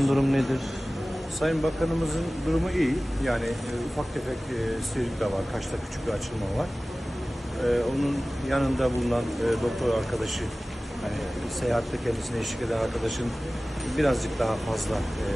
Son durum nedir? Sayın Bakanımızın durumu iyi. Yani e, ufak tefek e, sivrilik de var. Kaşta küçük bir açılma var. E, onun yanında bulunan e, doktor arkadaşı, hani seyahatte kendisine eşlik eden arkadaşın birazcık daha fazla e,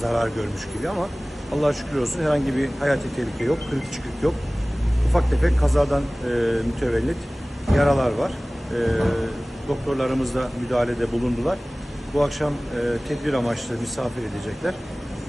zarar görmüş gibi ama Allah'a şükür olsun herhangi bir hayati tehlike yok, kırık çıkık yok. Ufak tefek kazadan e, mütevellit yaralar var. E, doktorlarımız da müdahalede bulundular. Bu akşam e, tedbir amaçlı misafir edecekler.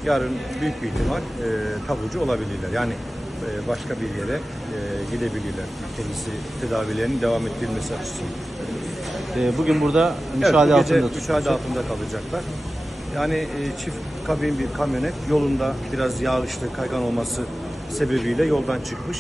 Yarın büyük bir ihtimal e, taburcu olabilirler. Yani e, başka bir yere e, gidebilirler. Kendisi tedavilerinin devam ettirilmesi açısından. Ee, bugün burada Evet, müşahede gece altında müşahede altında kalacaklar. Yani e, çift kabin bir kamyonet yolunda biraz yağışlı, kaygan olması sebebiyle yoldan çıkmış.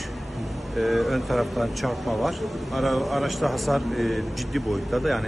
E, ön taraftan çarpma var. Ara, araçta hasar e, ciddi boyutta da yani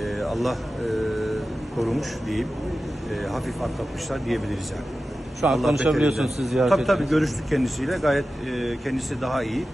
e, Allah e, korumuş diyeyim. E, hafif atlatmışlar diyebiliriz yani. Şu an Allah konuşabiliyorsunuz beterinden. siz ziyaret Tabii tabii görüştük kendisiyle. Gayet e, kendisi daha iyi.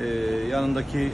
E, yanındaki e,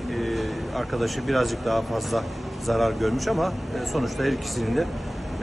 arkadaşı birazcık daha fazla zarar görmüş ama e, sonuçta her ikisinin de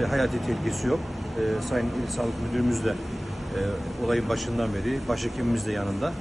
e, hayati tehlikesi yok. E, Sayın İl Sağlık Müdürümüz de e, olayın başından beri, başhekimimiz de yanında.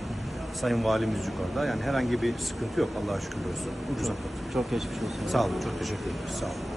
Sayın Valimiz yukarıda. Yani herhangi bir sıkıntı yok Allah'a şükür olsun. Ucuz atlattık. Çok geçmiş olsun. Sağ olun. Çok teşekkür ederiz. Sağ olun.